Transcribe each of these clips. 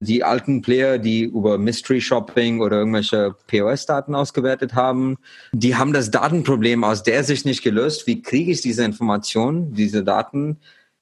die alten Player, die über Mystery Shopping oder irgendwelche POS-Daten ausgewertet haben, die haben das Datenproblem aus der Sicht nicht gelöst. Wie kriege ich diese Informationen, diese Daten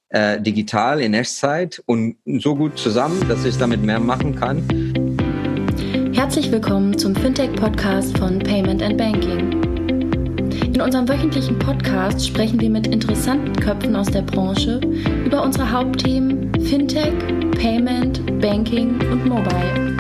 äh, digital in Echtzeit und so gut zusammen, dass ich damit mehr machen kann? Herzlich willkommen zum Fintech-Podcast von Payment and Banking. In unserem wöchentlichen Podcast sprechen wir mit interessanten Köpfen aus der Branche über unsere Hauptthemen Fintech, Payment, Banking und Mobile.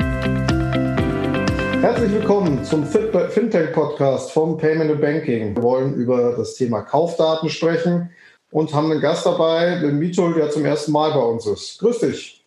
Herzlich willkommen zum Fintech-Podcast vom Payment and Banking. Wir wollen über das Thema Kaufdaten sprechen und haben einen Gast dabei, den Mitul, der zum ersten Mal bei uns ist. Grüß dich.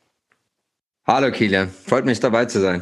Hallo Kilian, freut mich dabei zu sein.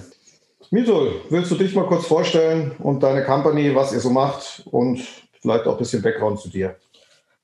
Mitul, willst du dich mal kurz vorstellen und deine Company, was ihr so macht und vielleicht auch ein bisschen Background zu dir.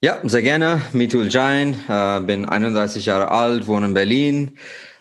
Ja, sehr gerne. Mitul Jain, äh, bin 31 Jahre alt, wohne in Berlin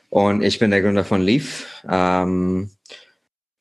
und ich bin der Gründer von Leaf. Ähm,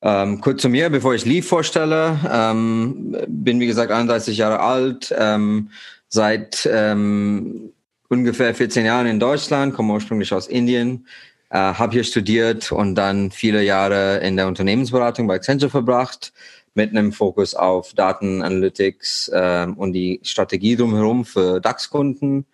ähm, kurz zu mir, bevor ich Leaf vorstelle. Ähm, bin wie gesagt 31 Jahre alt, ähm, seit ähm, ungefähr 14 Jahren in Deutschland, komme ursprünglich aus Indien, äh, habe hier studiert und dann viele Jahre in der Unternehmensberatung bei Accenture verbracht mit einem Fokus auf Daten, Analytics ähm, und die Strategie drumherum für DAX-Kunden.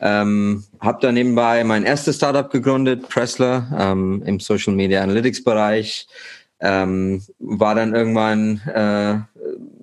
Ähm, habe dann nebenbei mein erstes Startup gegründet, Pressler, ähm, im Social Media Analytics Bereich. Ähm, war dann irgendwann äh,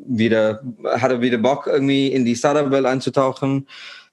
wieder, hatte wieder Bock irgendwie in die Startup-Welt einzutauchen.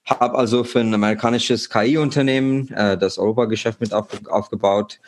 Habe also für ein amerikanisches KI-Unternehmen äh, das Europageschäft mit auf, aufgebaut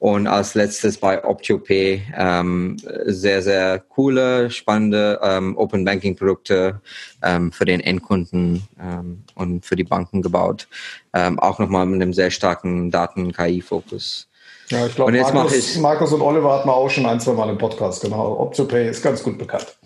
und als letztes bei OptioPay ähm, sehr, sehr coole, spannende ähm, Open Banking Produkte ähm, für den Endkunden ähm, und für die Banken gebaut. Ähm, auch nochmal mit einem sehr starken Daten-KI-Fokus. Ja, ich glaube, Markus, ich, Markus und Oliver hatten wir auch schon ein, zwei Mal im Podcast, genau. OptioPay ist ganz gut bekannt.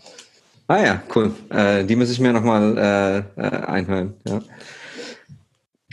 Ah ja, cool. Äh, die muss ich mir nochmal äh, äh, einhören. Ja.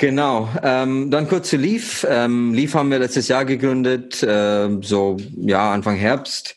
Genau. Ähm, dann kurz zu Leaf. Ähm, Leaf haben wir letztes Jahr gegründet, äh, so ja Anfang Herbst.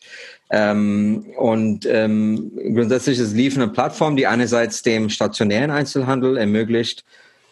Ähm, und ähm, grundsätzlich ist Leaf eine Plattform, die einerseits dem stationären Einzelhandel ermöglicht,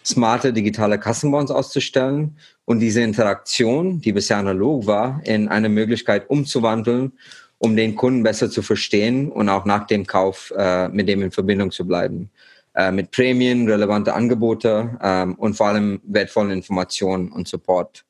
smarte digitale Kassenbons auszustellen und diese Interaktion, die bisher analog war, in eine Möglichkeit umzuwandeln, um den Kunden besser zu verstehen und auch nach dem Kauf äh, mit dem in Verbindung zu bleiben äh, mit Prämien, relevante Angebote ähm, und vor allem wertvollen Informationen und Support.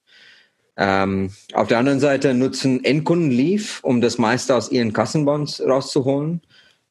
Ähm, auf der anderen Seite nutzen Endkunden Leaf, um das meiste aus ihren Kassenbonds rauszuholen,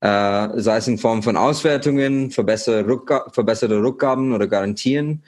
äh, sei es in Form von Auswertungen, verbesserte, Rückga verbesserte Rückgaben oder Garantien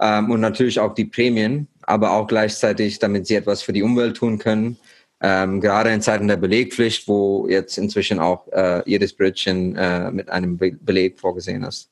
ähm, und natürlich auch die Prämien, aber auch gleichzeitig, damit sie etwas für die Umwelt tun können. Ähm, gerade in Zeiten der Belegpflicht, wo jetzt inzwischen auch äh, jedes Brötchen äh, mit einem Be Beleg vorgesehen ist.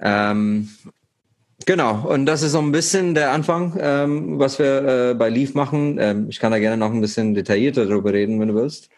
Ähm, genau, und das ist so ein bisschen der Anfang, ähm, was wir äh, bei Leaf machen. Ähm, ich kann da gerne noch ein bisschen detaillierter darüber reden, wenn du willst.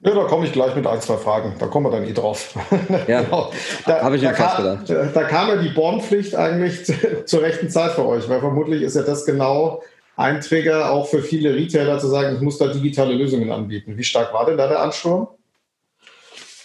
Ja, da komme ich gleich mit ein, zwei Fragen. Da kommen wir dann eh drauf. Ja, genau. habe ich mir fast gedacht. Da, da kam ja die Bornpflicht eigentlich zur rechten Zeit für euch, weil vermutlich ist ja das genau ein Trigger auch für viele Retailer zu sagen, ich muss da digitale Lösungen anbieten. Wie stark war denn da der Ansturm?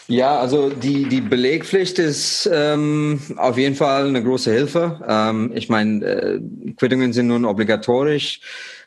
Ja, also die, die Belegpflicht ist ähm, auf jeden Fall eine große Hilfe. Ähm, ich meine, äh, Quittungen sind nun obligatorisch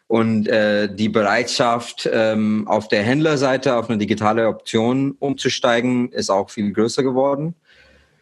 und äh, die Bereitschaft ähm, auf der Händlerseite auf eine digitale Option umzusteigen ist auch viel größer geworden.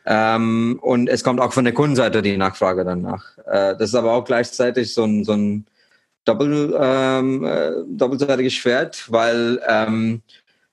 Ähm, und es kommt auch von der Kundenseite die Nachfrage danach. Äh, das ist aber auch gleichzeitig so ein, so ein doppel, ähm, äh, doppelseitiges Schwert, weil ähm,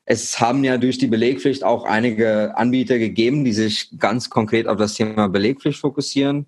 es haben ja durch die Belegpflicht auch einige Anbieter gegeben, die sich ganz konkret auf das Thema Belegpflicht fokussieren.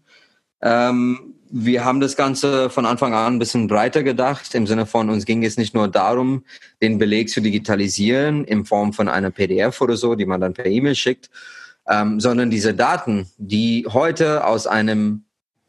Ähm, wir haben das Ganze von Anfang an ein bisschen breiter gedacht. Im Sinne von, uns ging es nicht nur darum, den Beleg zu digitalisieren in Form von einer PDF oder so, die man dann per E-Mail schickt, ähm, sondern diese Daten, die heute aus einem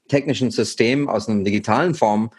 technischen System, aus einer digitalen Form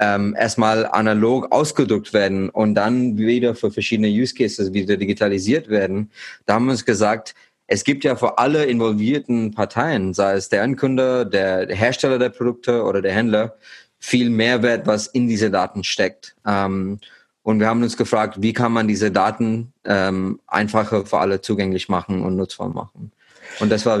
ähm, erstmal analog ausgedruckt werden und dann wieder für verschiedene Use Cases wieder digitalisiert werden. Da haben wir uns gesagt, es gibt ja für alle involvierten Parteien, sei es der Endkunde, der Hersteller der Produkte oder der Händler, viel Mehrwert, was in diese Daten steckt. Ähm, und wir haben uns gefragt, wie kann man diese Daten ähm, einfacher für alle zugänglich machen und nutzvoll machen. Und das war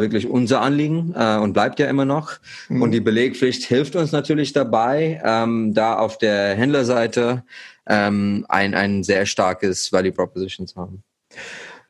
wirklich unser Anliegen äh, und bleibt ja immer noch. Mhm. Und die Belegpflicht hilft uns natürlich dabei, ähm, da auf der Händlerseite ähm, ein, ein sehr starkes Value Proposition zu haben.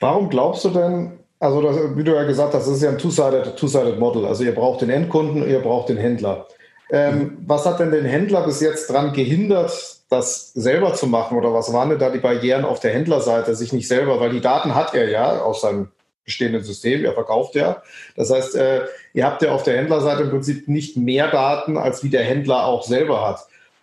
Warum glaubst du denn, also das, wie du ja gesagt hast, das ist ja ein Two-Sided Two Model. Also ihr braucht den Endkunden, ihr braucht den Händler. Ähm, mhm. Was hat denn den Händler bis jetzt daran gehindert, das selber zu machen? Oder was waren denn da die Barrieren auf der Händlerseite, sich nicht selber, weil die Daten hat er ja aus seinem bestehenden System, er verkauft ja. Das heißt, äh, ihr habt ja auf der Händlerseite im Prinzip nicht mehr Daten, als wie der Händler auch selber hat.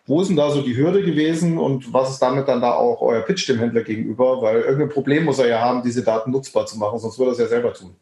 Wo ist denn da so die Hürde gewesen und was ist damit dann da auch euer Pitch dem Händler gegenüber? Weil irgendein Problem muss er ja haben, diese Daten nutzbar zu machen, sonst würde er es ja selber tun.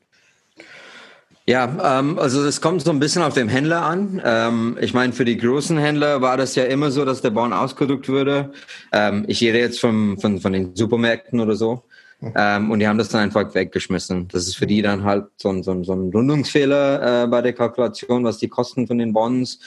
Ja, ähm, also es kommt so ein bisschen auf den Händler an. Ähm, ich meine, für die großen Händler war das ja immer so, dass der Bon ausgedruckt würde. Ähm, ich rede jetzt vom, von, von den Supermärkten oder so. Ähm, und die haben das dann einfach weggeschmissen. Das ist für die dann halt so ein, so ein, so ein Rundungsfehler äh, bei der Kalkulation, was die Kosten von den Bonds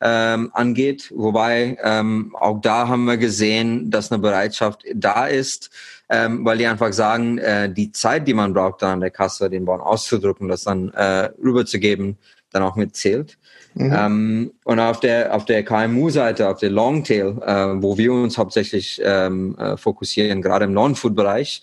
ähm, angeht. Wobei ähm, auch da haben wir gesehen, dass eine Bereitschaft da ist, ähm, weil die einfach sagen, äh, die Zeit, die man braucht, dann an der Kasse den Bon auszudrucken, das dann äh, rüberzugeben, dann auch mitzählt. Mhm. Ähm, und auf der auf der KMU-Seite, auf der Longtail, äh, wo wir uns hauptsächlich ähm, äh, fokussieren, gerade im Non-Food-Bereich,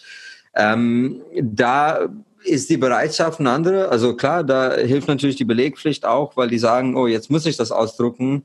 ähm, da ist die Bereitschaft eine andere. Also klar, da hilft natürlich die Belegpflicht auch, weil die sagen, oh, jetzt muss ich das ausdrucken.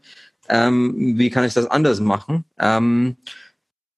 Ähm, wie kann ich das anders machen? Ähm,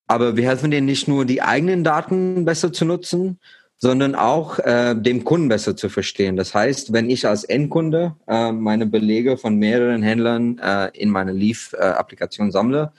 aber wir helfen denen nicht nur, die eigenen Daten besser zu nutzen, sondern auch äh, dem Kunden besser zu verstehen. Das heißt, wenn ich als Endkunde äh, meine Belege von mehreren Händlern äh, in meine Leaf-Applikation sammle,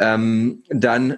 ähm, dann äh,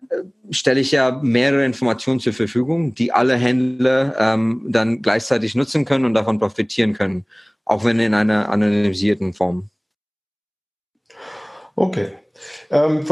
stelle ich ja mehrere Informationen zur Verfügung, die alle Händler ähm, dann gleichzeitig nutzen können und davon profitieren können, auch wenn in einer anonymisierten Form. Okay. Ähm,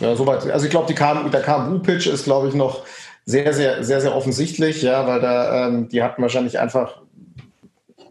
ja, soweit. Also ich glaube, KMU, der KMU-Pitch ist, glaube ich, noch sehr, sehr, sehr, sehr offensichtlich, ja, weil da ähm, die hatten wahrscheinlich einfach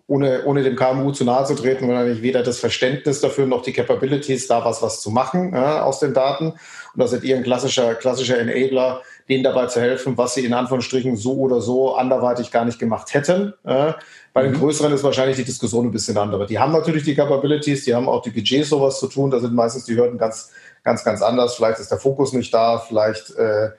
ohne, ohne dem KMU zu nahe zu treten, wahrscheinlich weder das Verständnis dafür noch die Capabilities, da was, was zu machen ja, aus den Daten. Und da seid ihr ein klassischer, klassischer Enabler, denen dabei zu helfen, was sie in Anführungsstrichen so oder so anderweitig gar nicht gemacht hätten. Ja. Bei den mhm. größeren ist wahrscheinlich die Diskussion ein bisschen andere. Die haben natürlich die Capabilities, die haben auch die Budgets, sowas zu tun. Da sind meistens die Hürden ganz, ganz, ganz anders. Vielleicht ist der Fokus nicht da, vielleicht äh,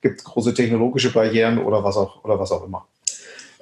gibt es große technologische Barrieren oder was auch, oder was auch immer.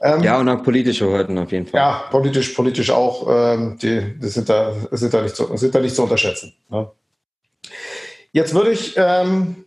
Ähm, ja, und auch politische Hürden auf jeden Fall. Ja, politisch, politisch auch. Ähm, die, die sind, da, sind, da nicht zu, sind da nicht zu unterschätzen. Ne? Jetzt würde ich ähm,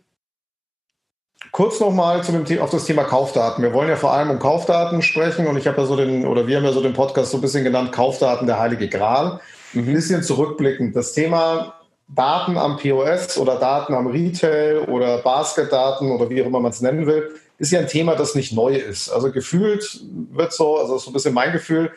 kurz nochmal auf das Thema Kaufdaten. Wir wollen ja vor allem um Kaufdaten sprechen und ich habe ja so den, oder wir haben ja so den Podcast so ein bisschen genannt, Kaufdaten der Heilige Gral. Mhm. Ein bisschen zurückblickend. Das Thema Daten am POS oder Daten am Retail oder Basketdaten oder wie auch immer man es nennen will, ist ja ein Thema, das nicht neu ist. Also gefühlt wird so, also so ein bisschen mein Gefühl,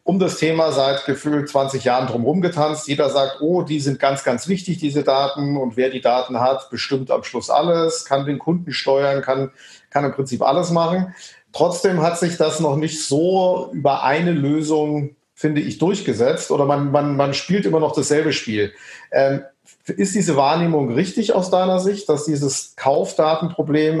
um das Thema seit gefühlt 20 Jahren drumherum getanzt. Jeder sagt, oh, die sind ganz, ganz wichtig, diese Daten. Und wer die Daten hat, bestimmt am Schluss alles, kann den Kunden steuern, kann, kann im Prinzip alles machen. Trotzdem hat sich das noch nicht so über eine Lösung, finde ich, durchgesetzt. Oder man, man, man spielt immer noch dasselbe Spiel. Ähm, ist diese Wahrnehmung richtig aus deiner Sicht, dass dieses Kaufdatenproblem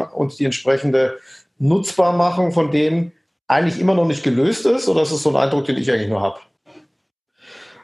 und die entsprechende Nutzbarmachung von denen eigentlich immer noch nicht gelöst ist? Oder ist es so ein Eindruck, den ich eigentlich nur habe?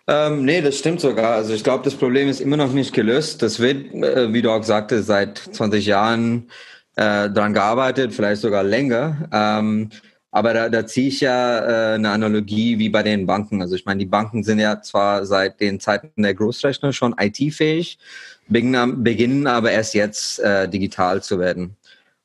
Ähm, nee, das stimmt sogar. Also ich glaube, das Problem ist immer noch nicht gelöst. Das wird, äh, wie du auch sagte, seit 20 Jahren äh, daran gearbeitet, vielleicht sogar länger. Ähm, aber da, da ziehe ich ja äh, eine Analogie wie bei den Banken. Also ich meine, die Banken sind ja zwar seit den Zeiten der Großrechner schon IT-fähig, beginnen, aber erst jetzt äh, digital zu werden.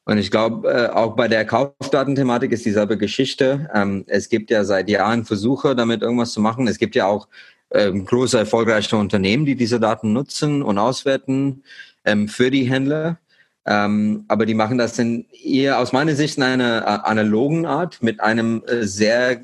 Und ich glaube, äh, auch bei der Kaufdatenthematik ist dieselbe Geschichte. Ähm, es gibt ja seit Jahren Versuche, damit irgendwas zu machen. Es gibt ja auch ähm, große, erfolgreiche Unternehmen, die diese Daten nutzen und auswerten ähm, für die Händler. Ähm, aber die machen das in eher aus meiner Sicht in einer äh, analogen Art mit einem äh, sehr äh,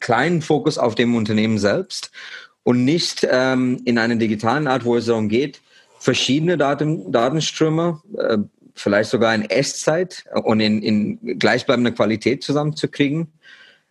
kleinen Fokus auf dem Unternehmen selbst und nicht ähm, in einer digitalen Art, wo es darum geht, verschiedene Daten, Datenströme, äh, vielleicht sogar in Echtzeit und in, in gleichbleibender Qualität zusammenzukriegen.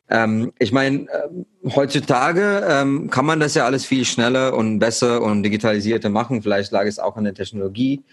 Ähm, ich meine, äh, heutzutage ähm, kann man das ja alles viel schneller und besser und digitalisierter machen. Vielleicht lag es auch an der Technologie.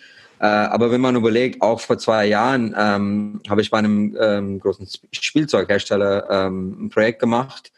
Äh, aber wenn man überlegt, auch vor zwei Jahren ähm, habe ich bei einem ähm, großen Spielzeughersteller ähm, ein Projekt gemacht,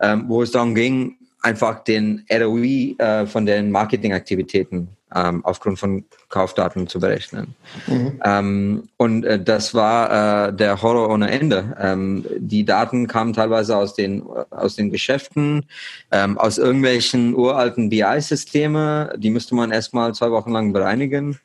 ähm, wo es darum ging, einfach den ROI äh, von den Marketingaktivitäten ähm, aufgrund von Kaufdaten zu berechnen. Mhm. Ähm, und äh, das war äh, der Horror ohne Ende. Die Daten kamen teilweise aus den, aus den Geschäften, aus irgendwelchen uralten BI-Systeme. Die müsste man erstmal zwei Wochen lang bereinigen.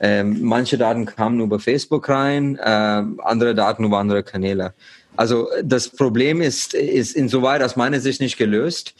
Ähm, manche Daten kamen über Facebook rein, äh, andere Daten über andere Kanäle. Also das Problem ist, ist insoweit aus meiner Sicht nicht gelöst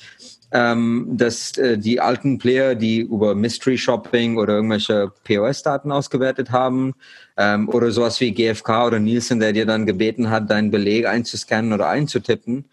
ähm, dass äh, die alten Player, die über Mystery Shopping oder irgendwelche POS-Daten ausgewertet haben, ähm, oder sowas wie GFK oder Nielsen, der dir dann gebeten hat, deinen Beleg einzuscannen oder einzutippen,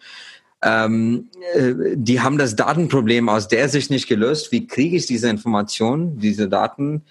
ähm, äh, die haben das Datenproblem aus der Sicht nicht gelöst. Wie kriege ich diese Informationen, diese Daten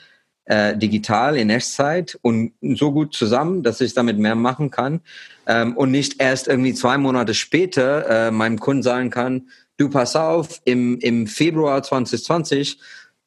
äh, digital in Echtzeit und so gut zusammen, dass ich damit mehr machen kann ähm, und nicht erst irgendwie zwei Monate später äh, meinem Kunden sagen kann, du pass auf, im, im Februar 2020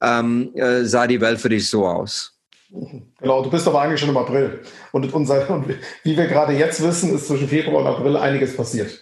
ähm, äh, sah die Welt für dich so aus. Genau, du bist aber eigentlich schon im April. Und, unser, und wie wir gerade jetzt wissen, ist zwischen Februar und April einiges passiert.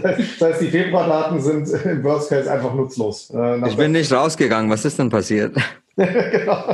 Das heißt, die Februardaten sind im Worst Case einfach nutzlos. Äh, ich bin nicht rausgegangen. Was ist denn passiert? genau.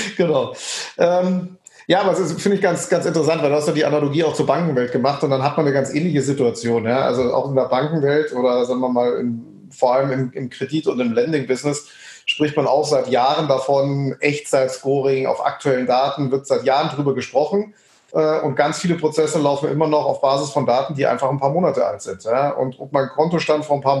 genau. Ähm, ja, aber das finde ich ganz, ganz interessant, weil du hast ja die Analogie auch zur Bankenwelt gemacht und dann hat man eine ganz ähnliche Situation. Ja? Also auch in der Bankenwelt oder sagen wir mal in, vor allem im, im Kredit- und im Lending-Business spricht man auch seit Jahren davon, Echtzeit-Scoring auf aktuellen Daten wird seit Jahren drüber gesprochen. Äh, und ganz viele Prozesse laufen immer noch auf Basis von Daten, die einfach ein paar Monate alt sind. Ja? Und ob mein Kontostand vor ein paar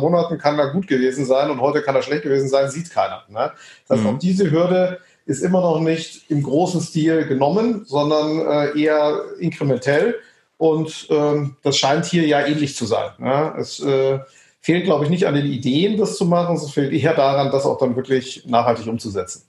Monaten kann da gut gewesen sein und heute kann er schlecht gewesen sein, sieht keiner. Ne? Das heißt, mhm. auch diese Hürde ist immer noch nicht im großen Stil genommen, sondern äh, eher inkrementell. Und ähm, das scheint hier ja ähnlich zu sein. Ja? Es äh, fehlt, glaube ich, nicht an den Ideen, das zu machen. Es fehlt eher daran, das auch dann wirklich nachhaltig umzusetzen.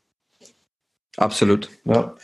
Absolut. Ja.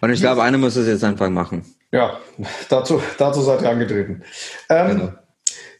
Und ich glaube, einer muss es jetzt einfach machen. Ja, dazu, dazu seid ihr angetreten. Ähm, genau.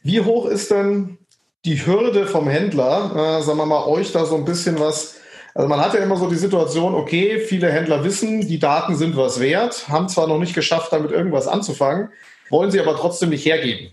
Wie hoch ist denn die Hürde vom Händler, äh, sagen wir mal, euch da so ein bisschen was also man hat ja immer so die Situation, okay, viele Händler wissen, die Daten sind was wert, haben zwar noch nicht geschafft, damit irgendwas anzufangen, wollen sie aber trotzdem nicht hergeben.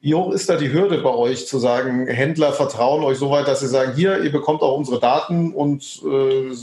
Wie hoch ist da die Hürde bei euch zu sagen, Händler vertrauen euch so weit, dass sie sagen, hier, ihr bekommt auch unsere Daten und äh,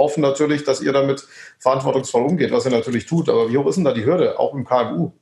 hoffen natürlich, dass ihr damit verantwortungsvoll umgeht, was ihr natürlich tut. Aber wie hoch ist denn da die Hürde, auch im KMU?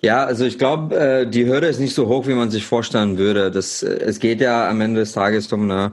Ja, also ich glaube, äh, die Hürde ist nicht so hoch, wie man sich vorstellen würde. Das, äh, es geht ja am Ende des Tages um eine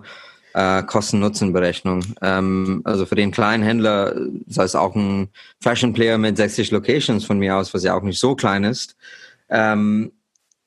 äh, Kosten-Nutzen-Berechnung. Ähm, also für den kleinen Händler, sei es auch ein Fashion-Player mit 60 Locations von mir aus, was ja auch nicht so klein ist, ähm,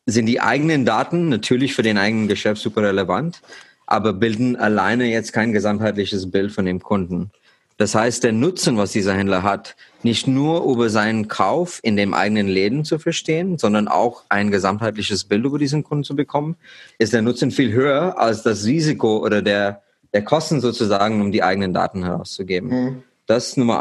sind die eigenen Daten natürlich für den eigenen Geschäft super relevant, aber bilden alleine jetzt kein gesamtheitliches Bild von dem Kunden. Das heißt, der Nutzen, was dieser Händler hat, nicht nur über seinen Kauf in dem eigenen Läden zu verstehen, sondern auch ein gesamtheitliches Bild über diesen Kunden zu bekommen, ist der Nutzen viel höher als das Risiko oder der, der Kosten sozusagen, um die eigenen Daten herauszugeben. Mhm. Das ist Nummer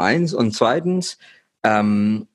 eins. Und zweitens, ähm,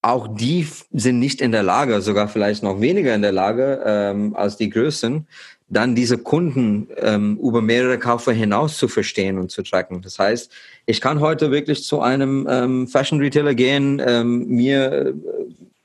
auch die sind nicht in der Lage, sogar vielleicht noch weniger in der Lage ähm, als die Größten, dann diese Kunden ähm, über mehrere Kaufer hinaus zu verstehen und zu tracken. Das heißt, ich kann heute wirklich zu einem ähm, Fashion Retailer gehen, ähm, mir äh,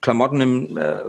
Klamotten im, äh,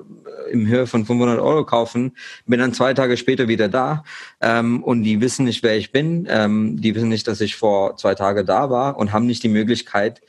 im Höhe von 500 Euro kaufen, bin dann zwei Tage später wieder da ähm, und die wissen nicht, wer ich bin, ähm, die wissen nicht, dass ich vor zwei Tagen da war und haben nicht die Möglichkeit,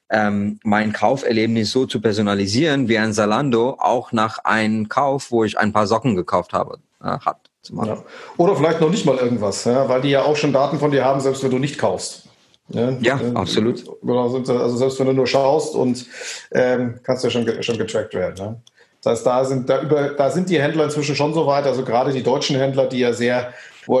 ähm, mein Kauferlebnis so zu personalisieren, wie ein Salando auch nach einem Kauf, wo ich ein paar Socken gekauft habe, äh, hat. Ja. Oder vielleicht noch nicht mal irgendwas, ja, weil die ja auch schon Daten von dir haben, selbst wenn du nicht kaufst. Ja, ja äh, absolut. Also selbst wenn du nur schaust und ähm, kannst ja schon, schon getrackt werden. Ne? Das heißt, da sind, da, über, da sind die Händler inzwischen schon so weit, also gerade die deutschen Händler, die ja sehr, wo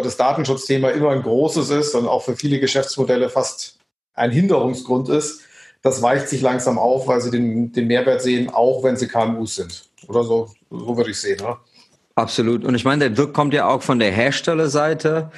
das Datenschutzthema immer ein großes ist und auch für viele Geschäftsmodelle fast ein Hinderungsgrund ist, das weicht sich langsam auf, weil sie den, den Mehrwert sehen, auch wenn sie KMUs sind. Oder so, so würde ich sehen. Ne? Absolut. Und ich meine, der Druck kommt ja auch von der Herstellerseite.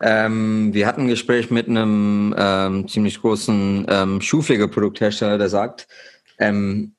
Ähm, wir hatten ein Gespräch mit einem ähm, ziemlich großen ähm, Schuhpflegeprodukthersteller, der sagt, ähm,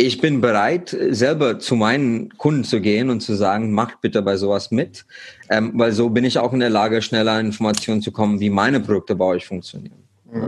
ich bin bereit, selber zu meinen Kunden zu gehen und zu sagen, macht bitte bei sowas mit, ähm, weil so bin ich auch in der Lage, schneller Informationen zu kommen, wie meine Produkte bei euch funktionieren. Mhm.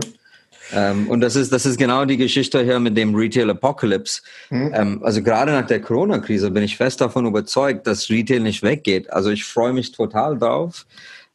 Ähm, und das ist, das ist genau die Geschichte hier mit dem Retail Apocalypse. Mhm. Ähm, also gerade nach der Corona-Krise bin ich fest davon überzeugt, dass Retail nicht weggeht. Also ich freue mich total drauf,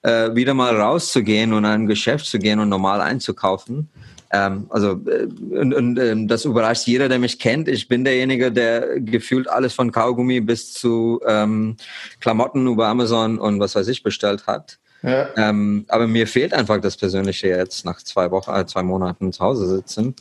äh, wieder mal rauszugehen und in ein Geschäft zu gehen und normal einzukaufen. Ähm, also äh, und, und ähm, das überrascht jeder, der mich kennt. Ich bin derjenige, der gefühlt alles von Kaugummi bis zu ähm, Klamotten über Amazon und was weiß ich bestellt hat. Ja. Ähm, aber mir fehlt einfach das Persönliche jetzt nach zwei Wochen, äh, zwei Monaten zu Hause sitzen.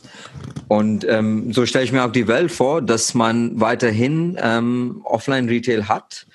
Und ähm, so stelle ich mir auch die Welt vor, dass man weiterhin ähm, Offline-Retail hat.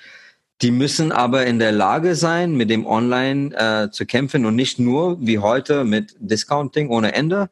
Die müssen aber in der Lage sein, mit dem Online äh, zu kämpfen und nicht nur wie heute mit Discounting ohne Ende,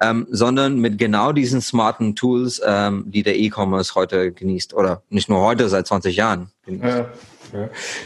ähm, sondern mit genau diesen smarten Tools, ähm, die der E-Commerce heute genießt oder nicht nur heute, seit 20 Jahren genießt. Ja.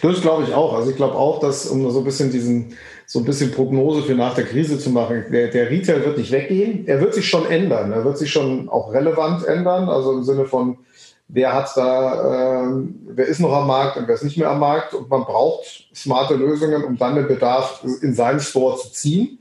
Das glaube ich auch. Also ich glaube auch, dass um so ein bisschen diesen, so ein bisschen Prognose für nach der Krise zu machen, der, der Retail wird nicht weggehen. Er wird sich schon ändern. Er wird sich schon auch relevant ändern. Also im Sinne von, wer hat da, äh, wer ist noch am Markt und wer ist nicht mehr am Markt. Und man braucht smarte Lösungen, um dann den Bedarf in seinen Store zu ziehen.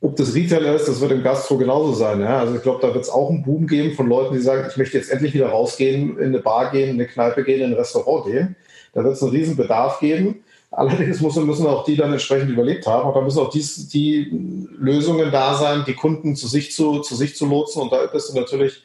Ob das Retailer ist, das wird im Gastro genauso sein. Ja? Also ich glaube, da wird es auch einen Boom geben von Leuten, die sagen, ich möchte jetzt endlich wieder rausgehen, in eine Bar gehen, in eine Kneipe gehen, in ein Restaurant gehen. Da wird es einen riesen Bedarf geben. Allerdings müssen, müssen auch die dann entsprechend überlebt haben. Und da müssen auch dies, die Lösungen da sein, die Kunden zu sich zu, zu sich zu lotsen. Und da bist du natürlich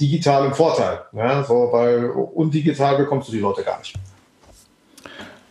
digital im Vorteil. Ja, so, weil undigital bekommst du die Leute gar nicht.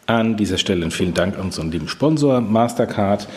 An dieser Stelle vielen Dank an unseren lieben Sponsor Mastercard.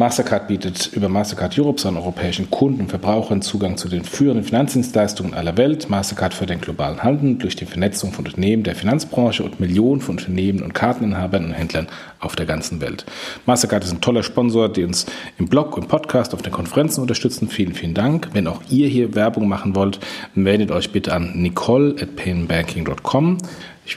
Mastercard bietet über Mastercard Europe seinen europäischen Kunden und Verbrauchern Zugang zu den führenden Finanzdienstleistungen aller Welt. Mastercard für den globalen Handel durch die Vernetzung von Unternehmen der Finanzbranche und Millionen von Unternehmen und Karteninhabern und Händlern auf der ganzen Welt. Mastercard ist ein toller Sponsor, der uns im Blog und Podcast auf den Konferenzen unterstützen. Vielen, vielen Dank. Wenn auch ihr hier Werbung machen wollt, meldet euch bitte an nicole at paymentbanking.com. Ich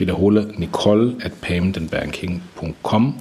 wiederhole, nicole at paymentandbanking.com.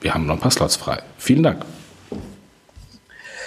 Wir haben noch ein paar Slots frei. Vielen Dank.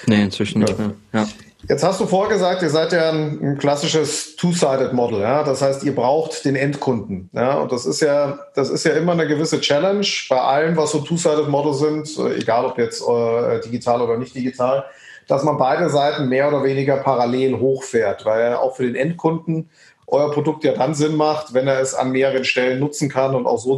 Nee, inzwischen nicht mehr. Ja. Jetzt hast du vorgesagt, ihr seid ja ein, ein klassisches Two-Sided-Model, ja. Das heißt, ihr braucht den Endkunden. Ja, und das ist ja, das ist ja immer eine gewisse Challenge bei allem, was so Two-Sided-Model sind, egal ob jetzt äh, digital oder nicht digital, dass man beide Seiten mehr oder weniger parallel hochfährt, weil auch für den Endkunden euer Produkt ja dann Sinn macht, wenn er es an mehreren Stellen nutzen kann und auch so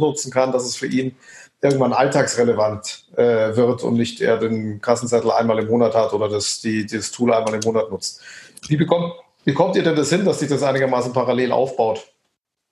nutzen kann, dass es für ihn irgendwann alltagsrelevant äh, wird und nicht er den Kassenzettel einmal im Monat hat oder das, die, das Tool einmal im Monat nutzt. Wie bekommt, wie kommt ihr denn das hin, dass sich das einigermaßen parallel aufbaut?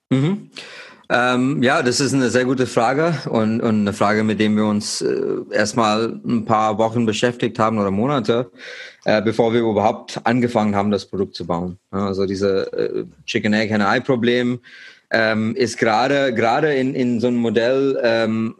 Mhm. Ähm, ja, das ist eine sehr gute Frage und, und eine Frage, mit der wir uns äh, erstmal ein paar Wochen beschäftigt haben oder Monate, äh, bevor wir überhaupt angefangen haben, das Produkt zu bauen. Also diese äh, Chicken Egg and Eye Problem ähm, ist gerade gerade in, in so einem Modell ähm,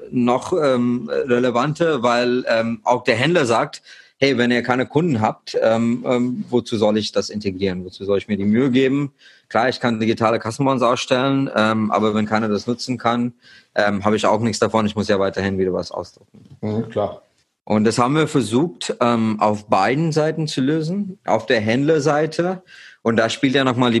noch ähm, relevanter, weil ähm, auch der Händler sagt, hey, wenn ihr keine Kunden habt, ähm, ähm, wozu soll ich das integrieren? Wozu soll ich mir die Mühe geben? Klar, ich kann digitale Kassenbons ausstellen, ähm, aber wenn keiner das nutzen kann, ähm, habe ich auch nichts davon. Ich muss ja weiterhin wieder was ausdrucken. Mhm, klar. Und das haben wir versucht, ähm, auf beiden Seiten zu lösen. Auf der Händlerseite, und da spielt ja nochmal die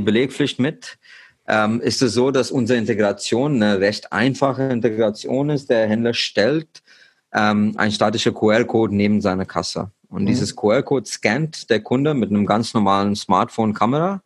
Belegpflicht mit, ähm, ist es so, dass unsere Integration eine recht einfache Integration ist. Der Händler stellt ähm, ein statischer QR-Code neben seiner Kasse. Und mhm. dieses QR-Code scannt der Kunde mit einem ganz normalen Smartphone-Kamera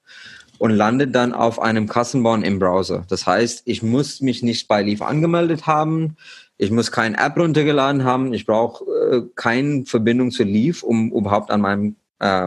und landet dann auf einem Kassenbon im Browser. Das heißt, ich muss mich nicht bei Leaf angemeldet haben. Ich muss keine App runtergeladen haben. Ich brauche äh, keine Verbindung zu Leaf, um überhaupt an meinem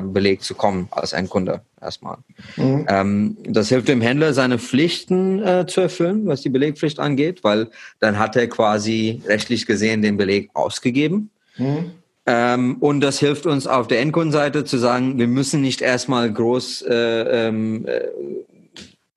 Beleg zu kommen als Endkunde erstmal. Mhm. Ähm, das hilft dem Händler, seine Pflichten äh, zu erfüllen, was die Belegpflicht angeht, weil dann hat er quasi rechtlich gesehen den Beleg ausgegeben. Mhm. Ähm, und das hilft uns auf der Endkundenseite zu sagen, wir müssen nicht erstmal groß äh, ähm, äh,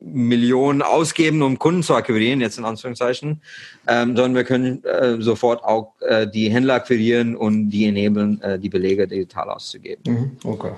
Millionen ausgeben, um Kunden zu akquirieren, jetzt in Anführungszeichen, ähm, sondern wir können äh, sofort auch äh, die Händler akquirieren und die enablen, äh, die Belege digital auszugeben. Mhm, okay.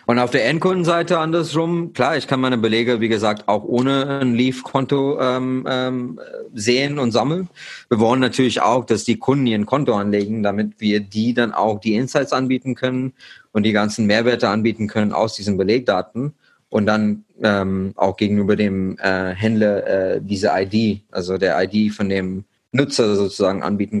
Und auf der Endkundenseite andersrum, klar, ich kann meine Belege, wie gesagt, auch ohne ein Leaf-Konto ähm, ähm, sehen und sammeln. Wir wollen natürlich auch, dass die Kunden ihr Konto anlegen, damit wir die dann auch die Insights anbieten können und die ganzen Mehrwerte anbieten können aus diesen Belegdaten und dann ähm, auch gegenüber dem äh, Händler äh, diese ID, also der ID von dem Nutzer sozusagen anbieten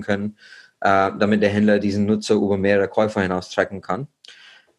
können, äh, damit der Händler diesen Nutzer über mehrere Käufer hinaus tracken kann.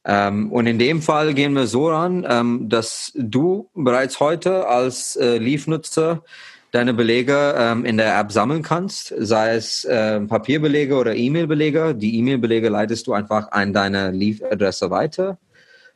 Ähm, und in dem Fall gehen wir so ran, ähm, dass du bereits heute als äh, Leaf-Nutzer deine Belege ähm, in der App sammeln kannst, sei es äh, Papierbelege oder E-Mail-Belege. Die E-Mail-Belege leitest du einfach an deine Leaf-Adresse weiter.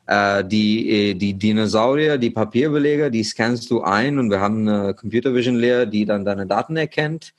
Äh, die, die Dinosaurier, die Papierbelege, die scannst du ein und wir haben eine Computer Vision Layer, die dann deine Daten erkennt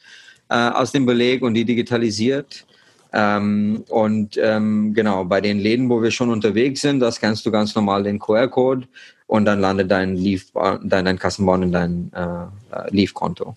äh, aus dem Beleg und die digitalisiert. Ähm, und ähm, genau, bei den Läden, wo wir schon unterwegs sind, da scannst du ganz normal den QR-Code und dann landet dein Leaf, dein, dein Kassenbon in dein äh, Leaf-Konto.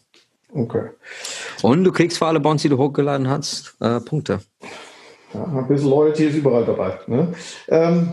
Okay. Und du kriegst für alle Bonds, die du hochgeladen hast, äh, Punkte. Ja, ein bisschen Loyalty ist überall dabei. Ne? Ähm,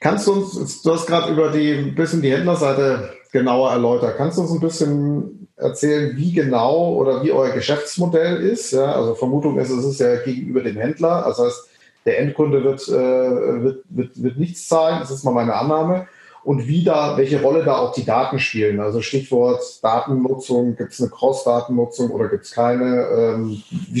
kannst du uns, du hast gerade über die ein bisschen die Händlerseite genauer erläutert. Kannst du uns ein bisschen erzählen, wie genau oder wie euer Geschäftsmodell ist? Ja, also Vermutung ist, es ist ja gegenüber dem Händler. Das heißt, der Endkunde wird, äh, wird, wird, wird nichts zahlen. Das ist mal meine Annahme. Und wie da, welche Rolle da auch die Daten spielen. Also Stichwort Datennutzung, gibt es eine Cross-Datennutzung oder gibt es keine? Ähm, wie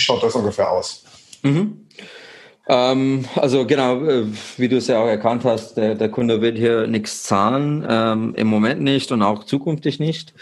schaut das ungefähr aus? Mhm. Ähm, also genau, äh, wie du es ja auch erkannt hast, der, der Kunde wird hier nichts zahlen, ähm, im Moment nicht und auch zukünftig nicht.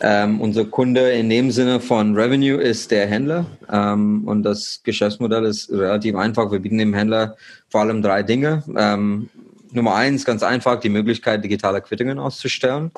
Ähm, unser Kunde in dem Sinne von Revenue ist der Händler ähm, und das Geschäftsmodell ist relativ einfach. Wir bieten dem Händler vor allem drei Dinge. Ähm, Nummer eins, ganz einfach, die Möglichkeit, digitale Quittungen auszustellen.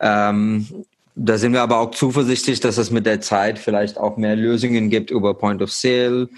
Ähm, da sind wir aber auch zuversichtlich, dass es mit der Zeit vielleicht auch mehr Lösungen gibt über Point of Sale,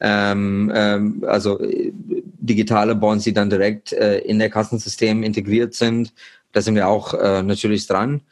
ähm, ähm, also äh, digitale Bonds, die dann direkt äh, in der Kassensystem integriert sind. Da sind wir auch äh, natürlich dran.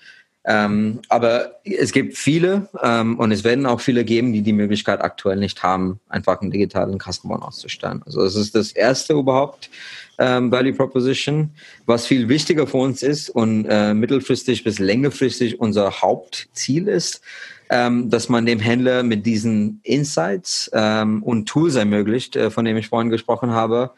Ähm, aber es gibt viele ähm, und es werden auch viele geben, die die Möglichkeit aktuell nicht haben, einfach einen digitalen Kassenbon auszustellen. Also das ist das erste überhaupt ähm, Value Proposition. Was viel wichtiger für uns ist und äh, mittelfristig bis längerfristig unser Hauptziel ist, ähm, dass man dem Händler mit diesen Insights ähm, und Tools ermöglicht, äh, von dem ich vorhin gesprochen habe,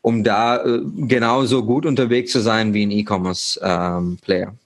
um da äh, genauso gut unterwegs zu sein wie ein E-Commerce-Player. Ähm,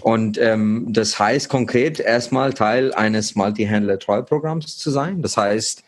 und ähm, das heißt konkret erstmal Teil eines Multi-Händler-Treu-Programms zu sein. Das heißt,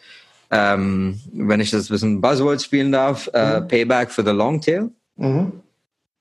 ähm, wenn ich das ein bisschen Buzzword spielen darf, äh, mhm. Payback for the Long Tail. Mhm.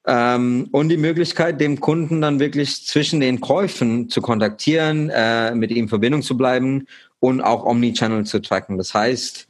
Ähm, und die Möglichkeit, dem Kunden dann wirklich zwischen den Käufen zu kontaktieren, äh, mit ihm in Verbindung zu bleiben und auch Omnichannel zu tracken. Das heißt,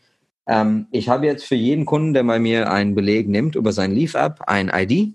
ähm, ich habe jetzt für jeden Kunden, der bei mir einen Beleg nimmt über sein Leaf-App, ein ID.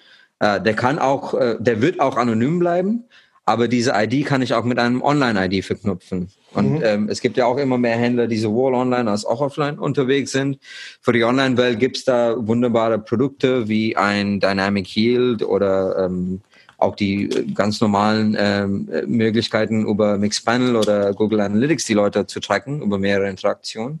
Äh, der kann auch, äh, der wird auch anonym bleiben, aber diese ID kann ich auch mit einem Online-ID verknüpfen. Und mhm. ähm, es gibt ja auch immer mehr Händler, die sowohl online als auch offline unterwegs sind. Für die Online-Welt gibt es da wunderbare Produkte wie ein Dynamic Yield oder ähm, auch die äh, ganz normalen ähm, Möglichkeiten über Mixpanel oder Google Analytics die Leute zu tracken über mehrere Interaktionen.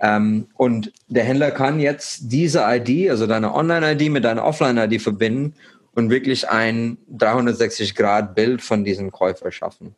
Ähm, und der Händler kann jetzt diese ID, also deine Online-ID mit deiner Offline-ID verbinden und wirklich ein 360-Grad-Bild von diesem Käufer schaffen.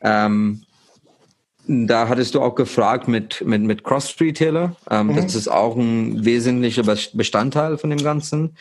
Ähm, da hattest du auch gefragt mit, mit, mit Cross-Retailer. Ähm, mhm. Das ist auch ein wesentlicher Bestandteil von dem Ganzen.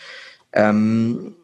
Ähm,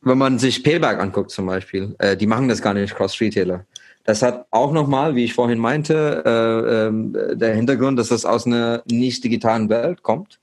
wenn man sich Payback anguckt zum Beispiel, äh, die machen das gar nicht Cross-Retailer. Das hat auch nochmal, wie ich vorhin meinte, äh, äh, der Hintergrund, dass das aus einer nicht digitalen Welt kommt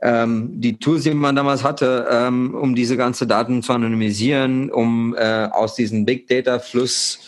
ähm, die Tools, die man damals hatte, ähm, um diese ganze Daten zu anonymisieren, um äh, aus diesem Big Data Fluss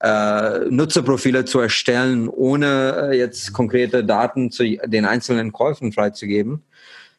äh, Nutzerprofile zu erstellen, ohne äh, jetzt konkrete Daten zu den einzelnen Käufen freizugeben,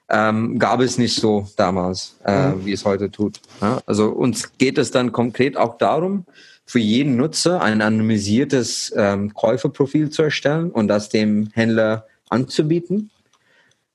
ähm, gab es nicht so damals, äh, mhm. wie es heute tut. Ja? Also uns geht es dann konkret auch darum, für jeden Nutzer ein anonymisiertes ähm, Käuferprofil zu erstellen und das dem Händler anzubieten.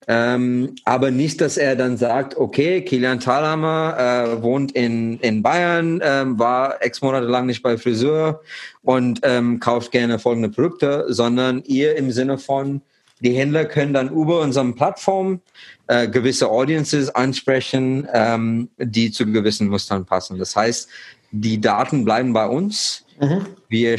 Ähm, aber nicht, dass er dann sagt, okay, Kilian Thalhammer äh, wohnt in, in Bayern, äh, war x Monate lang nicht bei Friseur und ähm, kauft gerne folgende Produkte, sondern ihr im Sinne von, die Händler können dann über unsere Plattform äh, gewisse Audiences ansprechen, ähm, die zu gewissen Mustern passen. Das heißt, die Daten bleiben bei uns. Mhm. Wir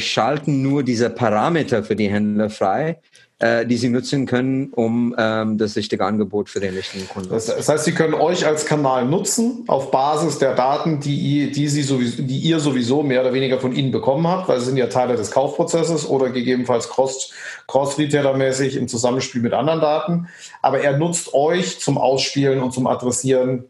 schalten nur diese Parameter für die Händler frei, äh, die sie nutzen können, um ähm, das richtige Angebot für den richtigen Kunden. Das, das, heißt, sie können euch als Kanal nutzen auf Basis der Daten, die, die, sie sowieso, die ihr sowieso mehr oder weniger von ihnen bekommen habt, weil sie sind ja Teile des Kaufprozesses oder gegebenenfalls cross, cross-retailer-mäßig im Zusammenspiel mit anderen Daten. Aber er nutzt euch zum Ausspielen und zum Adressieren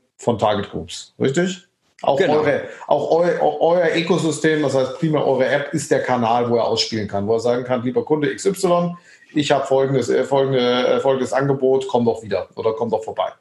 von Target Groups, richtig? Auch, genau. eure, auch eu, euer Ökosystem, das heißt primär eure App, ist der Kanal, wo er ausspielen kann, wo er sagen kann, lieber Kunde XY, ich habe folgendes, äh, folgende, äh, folgendes Angebot, komm doch wieder oder komm doch vorbei.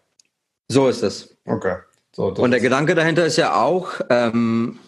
So ist es. Okay. So, Und der Gedanke dahinter ist ja auch, ähm,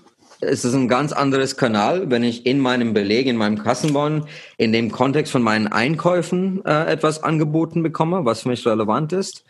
es ist ein ganz anderes Kanal, wenn ich in meinem Beleg, in meinem Kassenbon, in dem Kontext von meinen Einkäufen äh, etwas angeboten bekomme, was für mich relevant ist,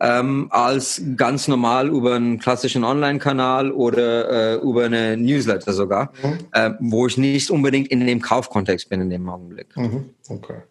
ähm, als ganz normal über einen klassischen Online-Kanal oder äh, über eine Newsletter sogar, mhm. äh, wo ich nicht unbedingt in dem Kaufkontext bin in dem Augenblick. Mhm. Okay.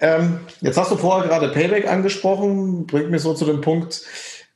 Ähm, jetzt hast du vorher gerade Payback angesprochen, bringt mich so zu dem Punkt,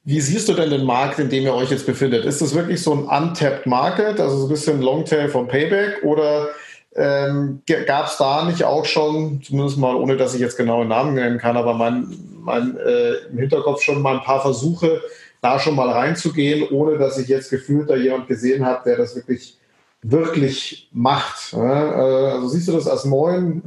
wie siehst du denn den Markt, in dem ihr euch jetzt befindet? Ist das wirklich so ein untapped Market, also so ein bisschen Longtail vom Payback oder ähm, gab es da nicht auch schon, zumindest mal ohne dass ich jetzt genau einen Namen nennen kann, aber mein, mein äh, im Hinterkopf schon mal ein paar Versuche, da schon mal reinzugehen, ohne dass ich jetzt gefühlt da jemand gesehen habe, der das wirklich wirklich macht. Ja? Äh, also siehst du das als neuen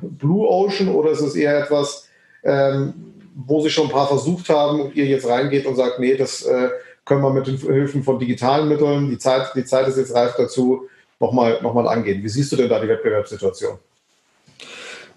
Blue Ocean oder ist es eher etwas, ähm, wo sie schon ein paar versucht haben und ihr jetzt reingeht und sagt, nee, das äh, können wir mit den Hilfen von digitalen Mitteln, die Zeit, die Zeit ist jetzt reif dazu, nochmal noch mal angehen. Wie siehst du denn da die Wettbewerbssituation?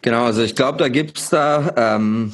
Genau, also ich glaube, da gibt es da ähm,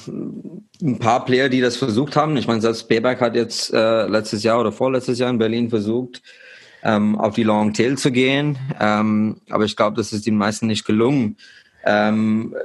ein paar Player, die das versucht haben. Ich meine, selbst Beberg hat jetzt äh, letztes Jahr oder vorletztes Jahr in Berlin versucht, ähm, auf die Long Tail zu gehen. Ähm, aber ich glaube, das ist den meisten nicht gelungen. Ähm,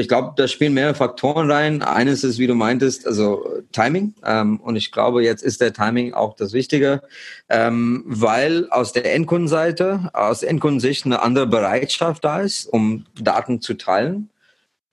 ich glaube, da spielen mehrere Faktoren rein. Eines ist, wie du meintest, also Timing. Ähm, und ich glaube, jetzt ist der Timing auch das Wichtige, ähm, weil aus der Endkundenseite, aus Endkundensicht eine andere Bereitschaft da ist, um Daten zu teilen,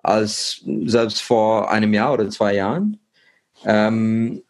als selbst vor einem Jahr oder zwei Jahren. Ähm,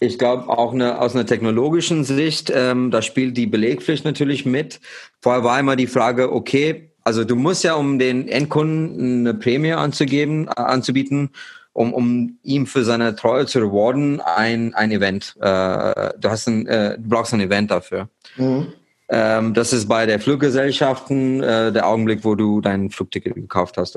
ich glaube auch eine, aus einer technologischen Sicht, ähm, da spielt die Belegpflicht natürlich mit. Vorher war immer die Frage, okay, also du musst ja, um den Endkunden eine Prämie anzugeben, äh, anzubieten, um, um ihm für seine Treue zu rewarden, ein, ein Event. Äh, du hast ein, äh, du brauchst ein Event dafür. Mhm. Ähm, das ist bei der Fluggesellschaften äh, der Augenblick, wo du dein Flugticket gekauft hast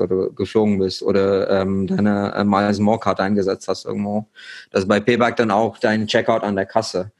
oder geflogen bist oder ähm, deine äh, Miles More Card eingesetzt hast irgendwo. Das ist bei Payback dann auch dein Checkout an der Kasse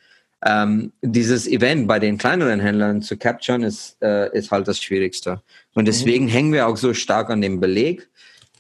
ähm, dieses Event bei den kleineren Händlern zu capturen, ist, äh, ist halt das Schwierigste. Und deswegen mhm. hängen wir auch so stark an dem Beleg,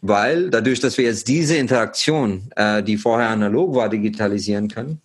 weil dadurch, dass wir jetzt diese Interaktion, äh, die vorher analog war, digitalisieren können,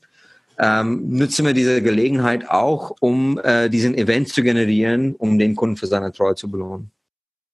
ähm, nutzen wir diese Gelegenheit auch, um äh, diesen Event zu generieren, um den Kunden für seine Treue zu belohnen.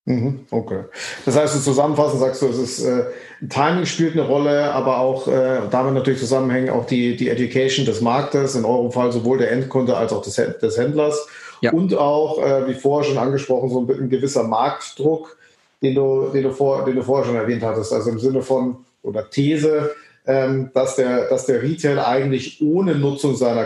Mhm, okay. Das heißt, du zusammenfassend sagst du, es ist äh, Timing spielt eine Rolle, aber auch äh, damit natürlich zusammenhängen auch die, die Education des Marktes, in eurem Fall sowohl der Endkunde als auch des, des Händlers. Ja. Und auch, äh, wie vorher schon angesprochen, so ein, ein gewisser Marktdruck, den du, den, du vor, den du vorher schon erwähnt hattest. Also im Sinne von, oder These, ähm, dass, der, dass der Retail eigentlich ohne Nutzung seiner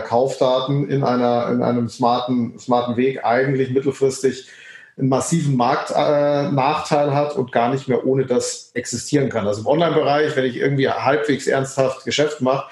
Kaufdaten in, einer, in einem smarten, smarten Weg eigentlich mittelfristig einen massiven Marktnachteil äh, hat und gar nicht mehr ohne das existieren kann. Also im Online-Bereich, wenn ich irgendwie halbwegs ernsthaft Geschäft mache,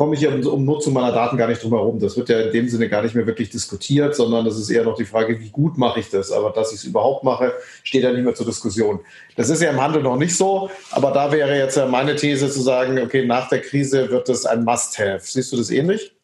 komme ich ja um, Nutzung meiner Daten gar nicht drum herum. Das wird ja in dem Sinne gar nicht mehr wirklich diskutiert, sondern das ist eher noch die Frage, wie gut mache ich das? Aber dass ich es überhaupt mache, steht ja nicht mehr zur Diskussion. Das ist ja im Handel noch nicht so, aber da wäre jetzt ja meine These zu sagen, okay, nach der Krise wird das ein Must-Have. Siehst du das ähnlich?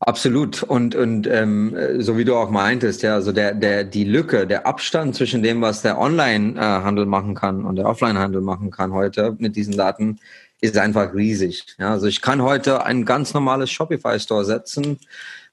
Absolut. Und, und ähm, so wie du auch meintest, ja, also der, der, die Lücke, der Abstand zwischen dem, was der Online-Handel machen kann und der Offline-Handel machen kann heute mit diesen Daten, ist einfach riesig. Ja, also ich kann heute ein ganz normales Shopify-Store setzen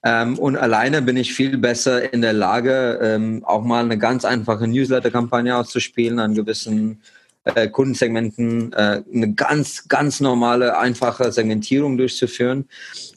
ähm, und alleine bin ich viel besser in der Lage, ähm, auch mal eine ganz einfache Newsletter-Kampagne auszuspielen an gewissen äh, Kundensegmenten, äh, eine ganz, ganz normale, einfache Segmentierung durchzuführen.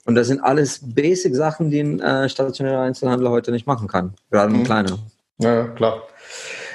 Und das sind alles Basic-Sachen, die ein äh, stationärer Einzelhandel heute nicht machen kann, gerade ein mhm. kleiner. Ja, klar.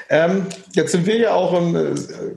Ähm, jetzt sind wir ja auch in, äh,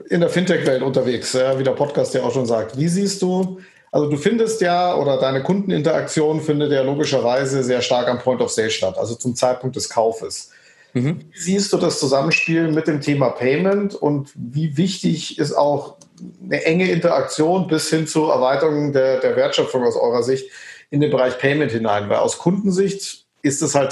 in der Fintech-Welt unterwegs, ja, wie der Podcast ja auch schon sagt. Wie siehst du, also du findest ja, oder deine Kundeninteraktion findet ja logischerweise sehr stark am Point of Sale statt, also zum Zeitpunkt des Kaufes. Mhm. Wie siehst du das Zusammenspiel mit dem Thema Payment und wie wichtig ist auch eine enge Interaktion bis hin zur Erweiterung der, der Wertschöpfung aus eurer Sicht in den Bereich Payment hinein, weil aus Kundensicht ist es halt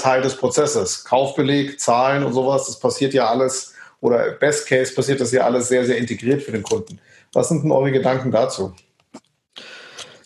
Teil des Prozesses. Kaufbeleg, Zahlen und sowas, das passiert ja alles, oder Best Case passiert das ja alles sehr, sehr integriert für den Kunden. Was sind denn eure Gedanken dazu?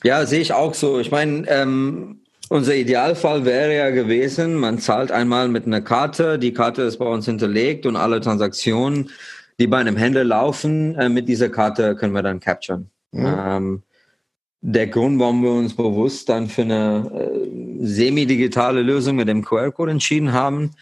Ja, sehe ich auch so. Ich meine, ähm, unser Idealfall wäre ja gewesen, man zahlt einmal mit einer Karte, die Karte ist bei uns hinterlegt und alle Transaktionen, die bei einem Händler laufen, äh, mit dieser Karte können wir dann capturen. Mhm. Ähm, der Grund, warum wir uns bewusst dann für eine äh, semi-digitale Lösung mit dem QR-Code entschieden haben,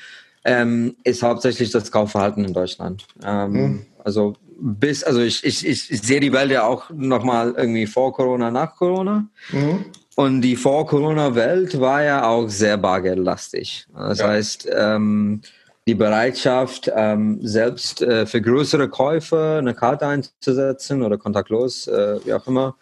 ähm, ist hauptsächlich das Kaufverhalten in Deutschland. Ähm, mhm. Also bis, also ich, ich, ich, sehe die Welt ja auch nochmal irgendwie vor Corona, nach Corona. Mhm. Und die Vor-Corona-Welt war ja auch sehr bargeldlastig. Das ja. heißt, ähm, die Bereitschaft, ähm, selbst äh, für größere Käufe eine Karte einzusetzen oder kontaktlos, äh, wie auch immer,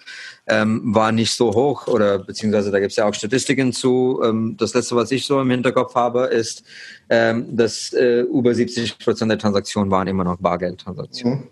ähm, war nicht so hoch oder beziehungsweise da gibt es ja auch Statistiken zu. Ähm, das letzte, was ich so im Hinterkopf habe, ist, ähm, dass äh, über 70 Prozent der Transaktionen waren immer noch Bargeldtransaktionen. Mhm.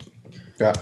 Ja.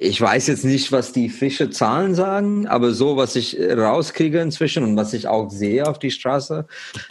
Ich weiß jetzt nicht, was die Fische Zahlen sagen, aber so, was ich rauskriege inzwischen und was ich auch sehe auf die Straße,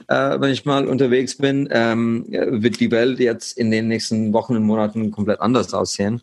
äh, wenn ich mal unterwegs bin, ähm, wird die Welt jetzt in den nächsten Wochen und Monaten komplett anders aussehen.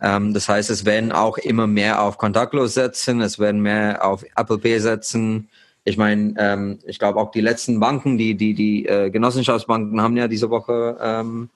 Ähm, das heißt, es werden auch immer mehr auf kontaktlos setzen, es werden mehr auf Apple Pay setzen. Ich meine, ähm, ich glaube auch die letzten Banken, die die die äh, Genossenschaftsbanken haben ja diese Woche ähm,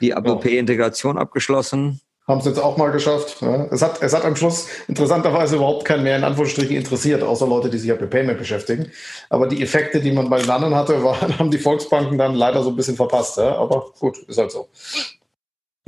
die Apple Pay Integration abgeschlossen haben es jetzt auch mal geschafft. Ja. Es, hat, es hat am Schluss interessanterweise überhaupt keinen mehr in Anführungsstrichen interessiert, außer Leute, die sich ja mit Payment beschäftigen. Aber die Effekte, die man bei den anderen hatte, waren, haben die Volksbanken dann leider so ein bisschen verpasst. Ja. Aber gut, ist halt so.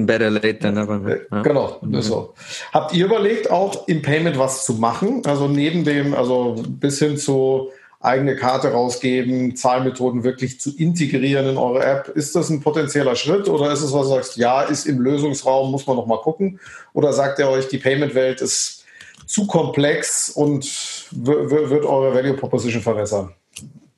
Better late than never. Ne? Ja. Genau, ist so. Habt ihr überlegt, auch im Payment was zu machen? Also neben dem, also bis hin zu eigene Karte rausgeben, Zahlmethoden wirklich zu integrieren in eure App. Ist das ein potenzieller Schritt oder ist es, was du sagst, ja, ist im Lösungsraum, muss man noch mal gucken? Oder sagt ihr euch, die Payment-Welt ist zu komplex und wird eure Value Proposition verwässern?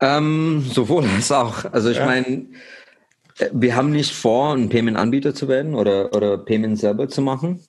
Ähm, sowohl als auch. Also ich ja. meine, wir haben nicht vor, ein Payment-Anbieter zu werden oder, oder Payment selber zu machen.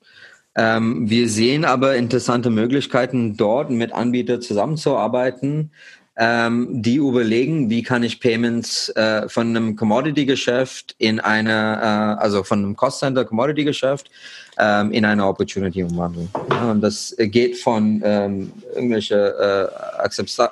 Ähm, wir sehen aber interessante Möglichkeiten, dort mit Anbietern zusammenzuarbeiten, ähm, die überlegen, wie kann ich Payments äh, von einem Commodity-Geschäft in eine, äh, also von einem Cost-Center Commodity-Geschäft ähm, in eine Opportunity umwandeln. Ja, und das geht von ähm, irgendwelche äh,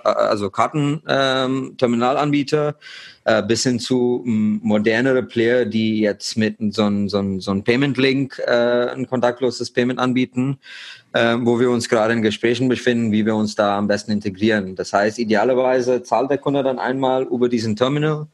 also Karten-Terminalanbieter äh, bis hin zu modernere Player, die jetzt mit so einem so ein Payment-Link äh, ein kontaktloses Payment anbieten, äh, wo wir uns gerade in Gesprächen befinden, wie wir uns da am besten integrieren. Das heißt, idealerweise zahlt der Kunde dann einmal über diesen Terminal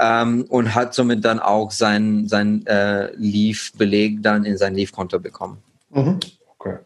ähm, und hat somit dann auch sein, sein äh, Leaf-Beleg dann in sein Leaf-Konto bekommen. Mhm. Okay.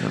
Ja.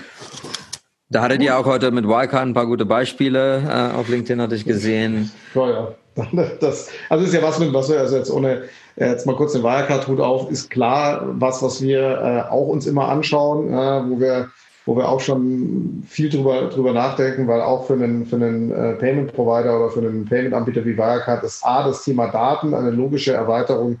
Da hattet ihr auch heute mit Wildcard ein paar gute Beispiele. Äh, auf LinkedIn hatte ich gesehen. Ja, ja. Das, also ist ja was, mit was wir also jetzt ohne äh, jetzt mal kurz den Wirecard-Hut auf, ist klar was, was wir äh, auch uns immer anschauen, äh, wo wir wo wir auch schon viel drüber, drüber nachdenken, weil auch für einen, für einen äh, Payment-Provider oder für einen Payment-Anbieter wie Wirecard ist A, das Thema Daten eine logische Erweiterung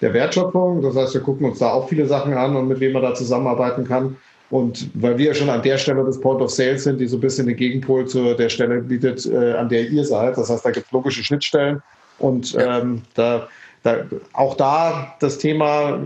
der Wertschöpfung. Das heißt, wir gucken uns da auch viele Sachen an und mit wem man da zusammenarbeiten kann. Und weil wir ja schon an der Stelle des Point of Sale sind, die so ein bisschen den Gegenpol zu der Stelle bietet, äh, an der ihr seid. Das heißt, da gibt es logische Schnittstellen. Und ähm, da, da, auch da das Thema,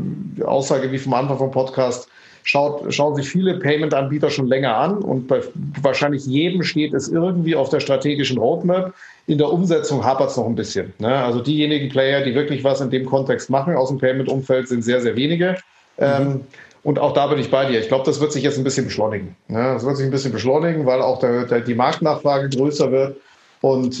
Aussage wie vom Anfang vom Podcast, schaut, schauen sich viele Payment-Anbieter schon länger an und bei wahrscheinlich jedem steht es irgendwie auf der strategischen Roadmap. In der Umsetzung hapert es noch ein bisschen. Ne? Also diejenigen Player, die wirklich was in dem Kontext machen aus dem Payment-Umfeld, sind sehr, sehr wenige. Mhm. Ähm, und auch da bin ich bei dir. Ich glaube, das wird sich jetzt ein bisschen beschleunigen. Ja, das wird sich ein bisschen beschleunigen, weil auch der, der, die Marktnachfrage größer wird. Und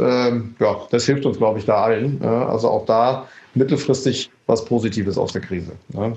ähm, ja, das hilft uns, glaube ich, da allen. Ja, also auch da mittelfristig was Positives aus der Krise. Ja.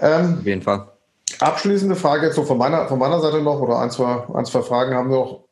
Ähm, Auf jeden Fall. Abschließende Frage jetzt so von meiner, von meiner Seite noch oder ein zwei, ein, zwei Fragen haben wir noch.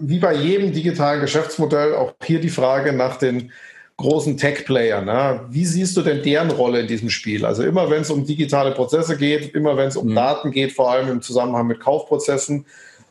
Wie bei jedem digitalen Geschäftsmodell auch hier die Frage nach den großen Tech-Player. Ne? Wie siehst du denn deren Rolle in diesem Spiel? Also immer wenn es um digitale Prozesse geht, immer wenn es um mhm. Daten geht, vor allem im Zusammenhang mit Kaufprozessen,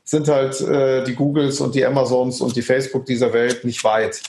sind halt äh, die Googles und die Amazons und die Facebook dieser Welt nicht weit.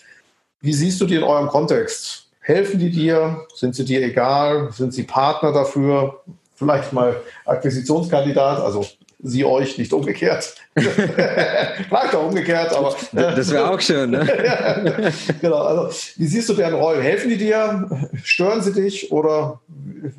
Wie siehst du die in eurem Kontext? Helfen die dir? Sind sie dir egal? Sind sie Partner dafür? Vielleicht mal Akquisitionskandidat, also sie euch, nicht umgekehrt. Vielleicht auch umgekehrt, aber. Äh, das wäre auch schön, ne? genau, also wie siehst du deren Rollen? Helfen die dir? Stören sie dich oder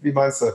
wie meinst du?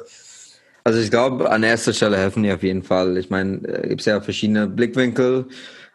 Also ich glaube, an erster Stelle helfen die auf jeden Fall. Ich meine, äh, gibt es ja verschiedene Blickwinkel.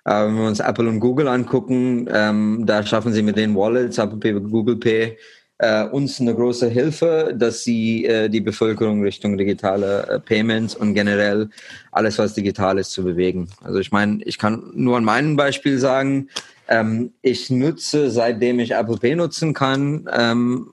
Äh, wenn wir uns Apple und Google angucken, ähm, da schaffen sie mit den Wallets, Apple Pay, Google Pay, äh, uns eine große Hilfe, dass sie äh, die Bevölkerung Richtung digitale äh, Payments und generell alles, was digital ist, zu bewegen. Also ich meine, ich kann nur an meinem Beispiel sagen, ähm, ich nutze, seitdem ich Apple Pay nutzen kann, ähm,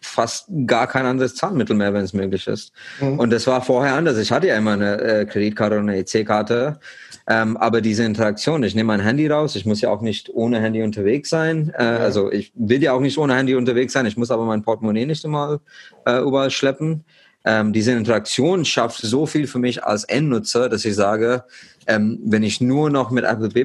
fast gar kein anderes Zahlmittel mehr, wenn es möglich ist. Mhm. Und das war vorher anders. Ich hatte ja immer eine äh, Kreditkarte und eine EC-Karte. Ähm, aber diese Interaktion, ich nehme mein Handy raus, ich muss ja auch nicht ohne Handy unterwegs sein. Äh, ja. Also ich will ja auch nicht ohne Handy unterwegs sein, ich muss aber mein Portemonnaie nicht immer äh, überall schleppen. Ähm, diese Interaktion schafft so viel für mich als Endnutzer, dass ich sage, ähm, wenn ich nur noch mit Apple Pay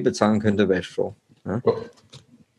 bezahlen könnte, wäre ich froh. Ja?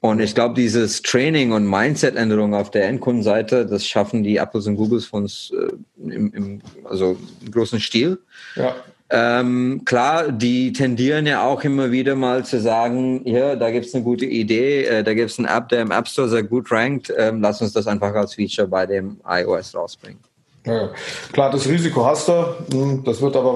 Und ich glaube, dieses Training und Mindset-Änderung auf der Endkundenseite, das schaffen die Apples und Googles von uns äh, im, im, also im großen Stil. Ja. Ähm, klar, die tendieren ja auch immer wieder mal zu sagen, ja, da gibt's eine gute Idee, äh, da gibt's eine App, der im App Store sehr gut rankt, ähm, lass uns das einfach als Feature bei dem iOS rausbringen. Ja, klar, das Risiko hast du, hm, das wird aber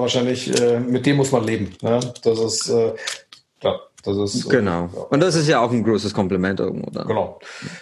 wahrscheinlich, äh, mit dem muss man leben. Ne? Das ist, äh, ja, ist, äh, genau. Ja. Und das ist ja auch ein großes Kompliment irgendwo. Dann. Genau.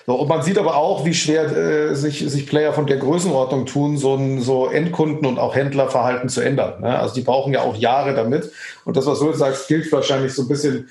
So, und man sieht aber auch, wie schwer äh, sich, sich Player von der Größenordnung tun, so ein so Endkunden- und auch Händlerverhalten zu ändern. Ne? Also die brauchen ja auch Jahre damit. Und das, was du jetzt sagst, gilt wahrscheinlich so ein bisschen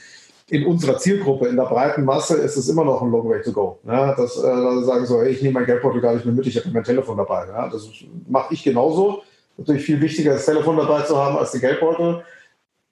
in unserer Zielgruppe, in der breiten Masse ist es immer noch ein long way to go. Ne? Dass äh, sagen so, hey, ich nehme mein Geldbeutel gar nicht mehr mit, ich habe mein Telefon dabei. Ja? Das mache ich genauso. Natürlich viel wichtiger, das Telefon dabei zu haben als die Geldbeutel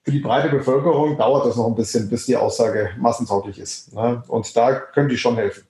für die breite Bevölkerung dauert das noch ein bisschen, bis die Aussage massentauglich ist. Ne? Und da können die schon helfen.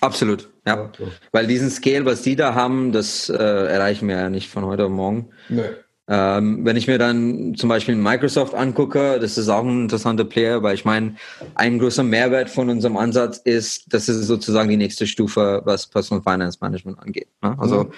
Absolut, ja. ja Weil diesen Scale, was die da haben, das äh, erreichen wir ja nicht von heute auf morgen. Nee. Ähm, wenn ich mir dann zum Beispiel Microsoft angucke, das ist auch ein interessanter Player, weil ich meine, ein großer Mehrwert von unserem Ansatz ist, das ist sozusagen die nächste Stufe, was Personal Finance Management angeht. Ne? Also mhm.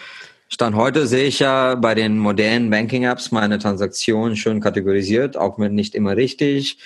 Stand heute sehe ich ja bei den modernen Banking-Apps meine Transaktionen schön kategorisiert, auch wenn nicht immer richtig.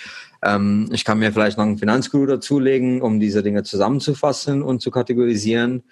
Ähm, ich kann mir vielleicht noch einen Finanzguru dazulegen, um diese Dinge zusammenzufassen und zu kategorisieren.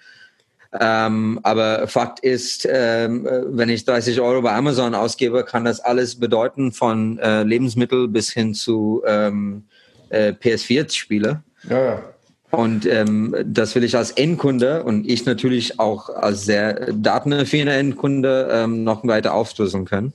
Ähm, aber Fakt ist, ähm, wenn ich 30 Euro bei Amazon ausgebe, kann das alles bedeuten von äh, Lebensmittel bis hin zu ähm, äh, PS4-Spiele. Ja, ja. Und ähm, das will ich als Endkunde und ich natürlich auch als sehr datenaffiner Endkunde ähm, noch weiter aufdrüsseln können.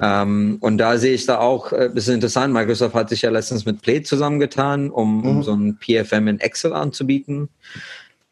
Ähm, und da sehe ich da auch, äh, ist interessant, Microsoft hat sich ja letztens mit Play zusammengetan, um, mhm. um so ein PFM in Excel anzubieten.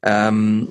Ähm,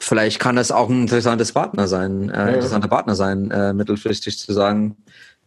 vielleicht kann das auch ein interessantes Partner sein, äh, interessanter Partner sein, äh, mittelfristig zu sagen,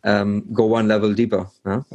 ähm, go one level deeper. Ja?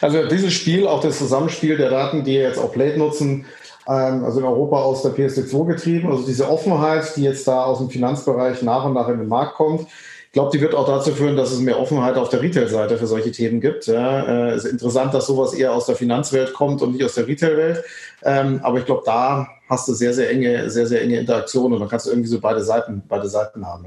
Also dieses Spiel, auch das Zusammenspiel der Daten, die jetzt auch Blade nutzen, ähm, also in Europa aus der PSD2 getrieben, also diese Offenheit, die jetzt da aus dem Finanzbereich nach und nach in den Markt kommt, ich glaube, die wird auch dazu führen, dass es mehr Offenheit auf der Retail-Seite für solche Themen gibt. Ja, äh, ist interessant, dass sowas eher aus der Finanzwelt kommt und nicht aus der Retail-Welt. Ähm, aber ich glaube, da hast du sehr, sehr enge, sehr, sehr enge Interaktion und dann kannst du irgendwie so beide Seiten, beide Seiten haben,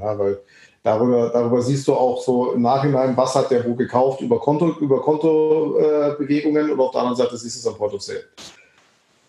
ja, weil Darüber, darüber siehst du auch so im Nachhinein, was hat der wo gekauft über Konto, über Kontobewegungen äh, und auf der anderen Seite siehst du es am Point of Sale.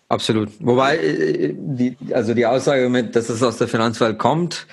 Absolut. Wobei, äh, die, also die Aussage mit, dass es aus der Finanzwelt kommt,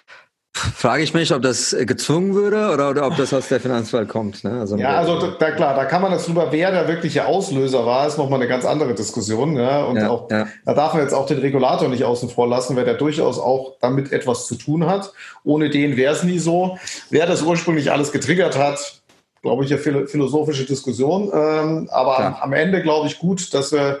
frage ich mich, ob das gezwungen würde oder, oder ob das aus der Finanzwelt kommt. Ne? Also ja, also da, klar, da kann man das drüber, wer der wirkliche Auslöser war, ist nochmal eine ganz andere Diskussion. Ja? Und ja, auch, ja. da darf man jetzt auch den Regulator nicht außen vor lassen, weil der durchaus auch damit etwas zu tun hat. Ohne den wäre es nie so. Wer das ursprünglich alles getriggert hat, glaube ich, eine philosophische Diskussion. Ähm, aber am, am Ende glaube ich gut, dass wir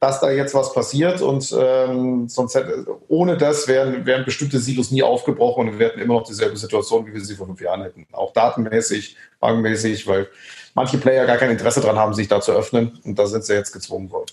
dass da jetzt was passiert und ähm, sonst hätte, ohne das wären, wären bestimmte Silos nie aufgebrochen und wir hätten immer noch dieselbe Situation, wie wir sie vor fünf Jahren hätten. Auch datenmäßig, bankmäßig, weil manche Player gar kein Interesse daran haben, sich da zu öffnen und da sind sie jetzt gezwungen worden.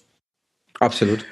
Absolut.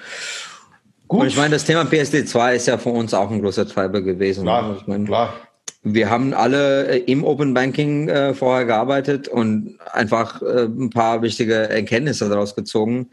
Gut. Und ich meine, das Thema PSD2 ist ja für uns auch ein großer Treiber gewesen. Klar, ich meine, klar. Wir haben alle äh, im Open Banking äh, vorher gearbeitet und einfach äh, ein paar wichtige Erkenntnisse daraus gezogen.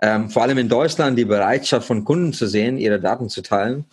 Ähm, vor allem in Deutschland die Bereitschaft von Kunden zu sehen, ihre Daten zu teilen.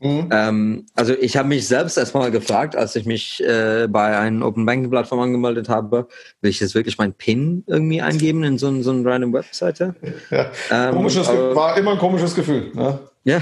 Mhm. Ähm, also ich habe mich selbst erstmal gefragt, als ich mich äh, bei einer Open Banking Plattform angemeldet habe, will ich jetzt wirklich mein PIN irgendwie eingeben in so, so eine random Webseite? Ja. Ähm, komisches, war immer ein komisches Gefühl. Ne? Ja.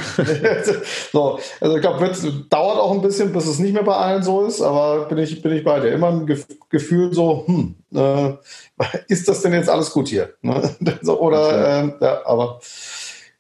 so, also ich glaube, dauert auch ein bisschen, bis es nicht mehr bei allen so ist, aber bin ich, bin ich bei dir. Immer ein Gefühl so, hm, äh, ist das denn jetzt alles gut hier? Ne? oder, ähm, ja, aber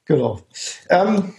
genau. Ähm,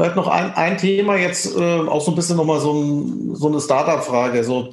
Vielleicht noch ein, ein Thema jetzt äh, auch so ein bisschen nochmal so, ein, so eine Startup-Frage. So,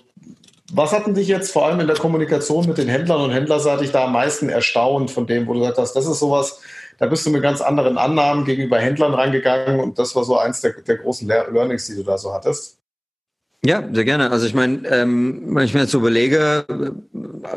was hatten dich jetzt vor allem in der Kommunikation mit den Händlern und händlerseitig da am meisten erstaunt von dem, wo du gesagt hast, das ist sowas, da bist du mit ganz anderen Annahmen gegenüber Händlern reingegangen und das war so eins der, der großen Learnings, die du da so hattest? Ja, sehr gerne. Also ich meine, ähm, wenn ich mir jetzt so überlege,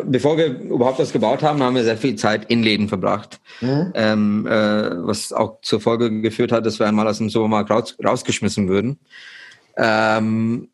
bevor wir überhaupt was gebaut haben, haben wir sehr viel Zeit in Läden verbracht. Mhm. Ähm, äh, was auch zur Folge geführt hat, dass wir einmal aus dem Supermarkt raus, rausgeschmissen würden. Ähm,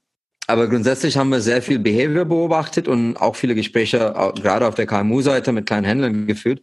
aber grundsätzlich haben wir sehr viel Behavior beobachtet und auch viele Gespräche, gerade auf der KMU-Seite mit kleinen Händlern geführt.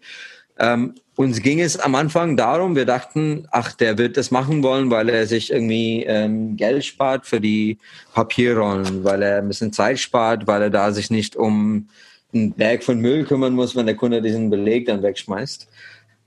Ähm, uns ging es am Anfang darum, wir dachten, ach, der wird das machen wollen, weil er sich irgendwie ähm, Geld spart für die Papierrollen, weil er ein bisschen Zeit spart, weil er da sich nicht um einen Berg von Müll kümmern muss, wenn der Kunde diesen Beleg dann wegschmeißt.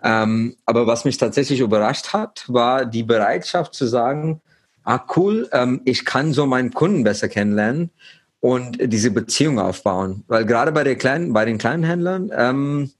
Ähm, aber was mich tatsächlich überrascht hat, war die Bereitschaft zu sagen, ah cool, ähm, ich kann so meinen Kunden besser kennenlernen und diese Beziehung aufbauen. Weil gerade bei, der kleinen, bei den kleinen Händlern, ähm,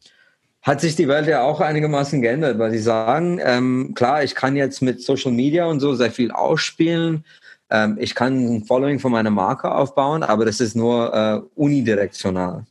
hat sich die Welt ja auch einigermaßen geändert, weil sie sagen, ähm, klar, ich kann jetzt mit Social Media und so sehr viel ausspielen. Ähm, ich kann ein Following von meiner Marke aufbauen, aber das ist nur äh, unidirektional.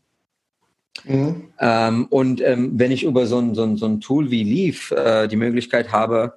Mhm. Ähm, und ähm, wenn ich über so ein, so ein, so ein Tool wie Leaf äh, die Möglichkeit habe,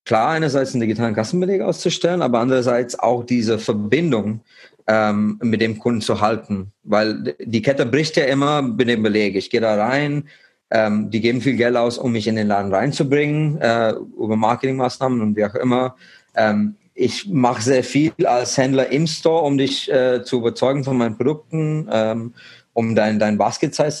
klar, einerseits einen digitalen Kassenbeleg auszustellen, aber andererseits auch diese Verbindung ähm, mit dem Kunden zu halten. Weil die Kette bricht ja immer mit dem Beleg. Ich gehe da rein, ähm, die geben viel Geld aus, um mich in den Laden reinzubringen, äh, über Marketingmaßnahmen und wie auch immer. Ähm, ich mache sehr viel als Händler im Store, um dich äh, zu überzeugen von meinen Produkten, ähm, um dein, dein Basket-Size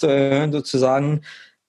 zu erhöhen sozusagen.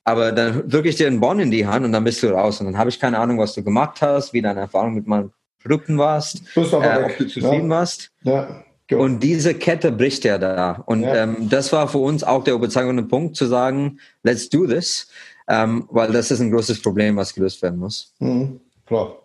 Aber dann drücke ich dir einen Bon in die Hand und dann bist du raus. Und dann habe ich keine Ahnung, was du gemacht hast, wie deine Erfahrung mit meinen Produkten warst, äh, ob du zufrieden ja. warst. Ja. Und diese Kette bricht ja da. Und ja. ähm, das war für uns auch der überzeugende Punkt, zu sagen, let's do this, ähm, weil das ist ein großes Problem, was gelöst werden muss. Mhm, klar.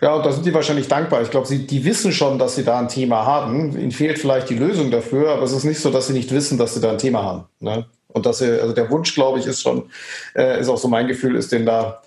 Ja, und da sind die wahrscheinlich dankbar. Ich glaube, sie, die wissen schon, dass sie da ein Thema haben. Ihnen fehlt vielleicht die Lösung dafür, aber es ist nicht so, dass sie nicht wissen, dass sie da ein Thema haben. Ne? Und dass sie, also der Wunsch, glaube ich, ist schon, äh, ist auch so mein Gefühl, ist den da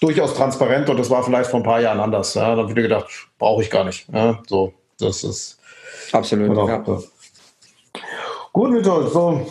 durchaus transparent und das war vielleicht vor ein paar Jahren anders. Ja? Da habe ich gedacht, brauche ich gar nicht. Ja? So, das ist Absolut. Genau. Ja. Gut, Vitol, so.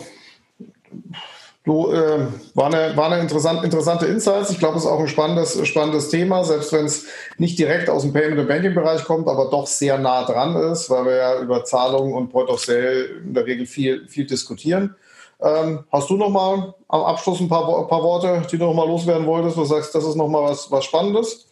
Du, äh, war eine, war eine interessant, interessante Insights. Ich glaube, es ist auch ein spannendes, spannendes Thema, selbst wenn es nicht direkt aus dem Payment- und Banking-Bereich kommt, aber doch sehr nah dran ist, weil wir ja über Zahlungen und Point of Sale in der Regel viel, viel diskutieren. Ähm, hast du noch mal am Abschluss ein paar, ein paar Worte, die du noch mal loswerden wolltest? Du sagst, das ist noch mal was, was Spannendes?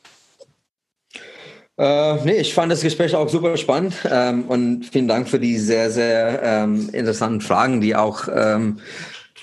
Äh, nee, ich fand das Gespräch auch super spannend ähm, und vielen Dank für die sehr, sehr ähm, interessanten Fragen, die auch, ähm,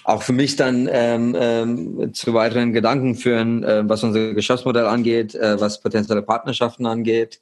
auch für mich dann ähm, ähm, zu weiteren Gedanken führen, äh, was unser Geschäftsmodell angeht, äh, was potenzielle Partnerschaften angeht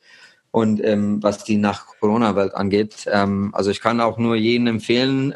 und ähm, was die nach-Corona-Welt angeht. Also ich kann auch nur jeden empfehlen,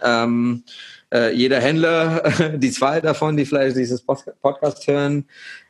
äh, jeder Händler, die zwei davon, die vielleicht dieses Podcast hören,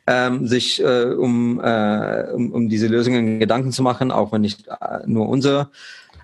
ähm, sich äh, um, äh, um, um diese Lösungen Gedanken zu machen, auch wenn nicht äh, nur unsere,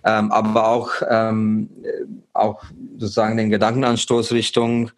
ähm, aber auch, ähm, auch sozusagen den Gedankenanstoß Richtung,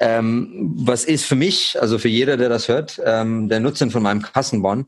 ähm, was ist für mich, also für jeder, der das hört, ähm, der Nutzen von meinem Kassenbon,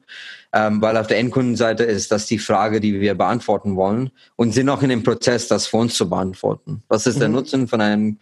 ähm, weil auf der Endkundenseite ist das die Frage, die wir beantworten wollen und sind auch in dem Prozess, das für uns zu beantworten. Was ist der mhm. Nutzen von einem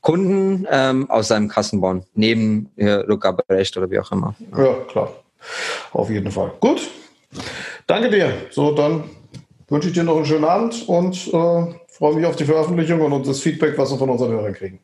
Kunden ähm, aus seinem Kassenbon, neben äh, Rückgaberecht oder wie auch immer. Ja, klar. Auf jeden Fall. Gut. Danke dir. So, dann wünsche ich dir noch einen schönen Abend und äh, freue mich auf die Veröffentlichung und das Feedback, was wir von unseren Hörern kriegen.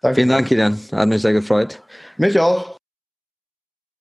Danke. Vielen Dank, Kilian. Hat mich sehr gefreut. Mich auch.